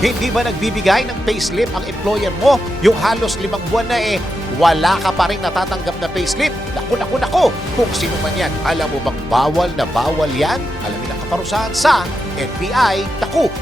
Hindi ba nagbibigay ng payslip ang employer mo? Yung halos limang buwan na eh, wala ka pa rin natatanggap na payslip. Naku, naku, naku! Kung sino man yan, alam mo bang bawal na bawal yan? Alamin ang kaparusahan sa NBI. Naku,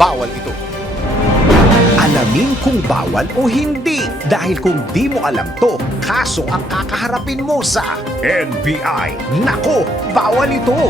bawal ito. Alamin kung bawal o hindi. Dahil kung di mo alam to, kaso ang kakaharapin mo sa NBI. Nako, bawal ito!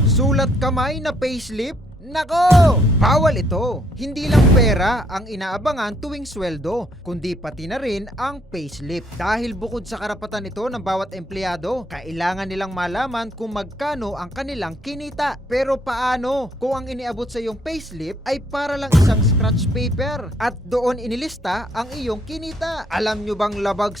Sulat kamay na payslip? Nako! Bawal ito! Hindi lang pera ang inaabangan tuwing sweldo, kundi pati na rin ang payslip. Dahil bukod sa karapatan ito ng bawat empleyado, kailangan nilang malaman kung magkano ang kanilang kinita. Pero paano kung ang iniabot sa iyong payslip ay para lang isang scratch paper at doon inilista ang iyong kinita? Alam nyo bang labag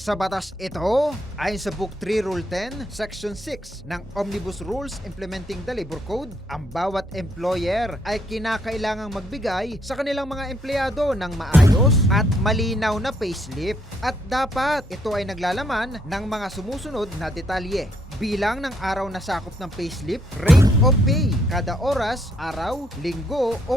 sa batas ito? Ayon sa Book 3 Rule 10, Section 6 ng Omnibus Rules Implementing the Labor Code, ang bawat employer ay kinakailangang magbigay sa kanilang mga empleyado ng maayos at malinaw na payslip. At dapat ito ay naglalaman ng mga sumusunod na detalye. Bilang ng araw na sakop ng payslip, rate of pay, kada oras, araw, linggo o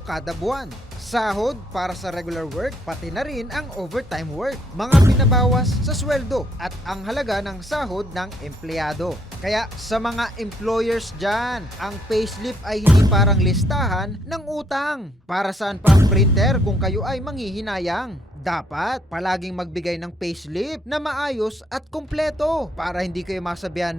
kada buwan. Sahod para sa regular work, pati na rin ang overtime work. Mga binabawas sa sweldo at ang halaga ng sahod ng empleyado. Kaya sa mga employers dyan, ang payslip ay hindi parang listahan ng utang. Para saan pa ang printer kung kayo ay manghihinayang? Dapat palaging magbigay ng payslip na maayos at kumpleto para hindi kayo masabihan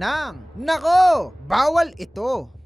ng Nako! Bawal ito!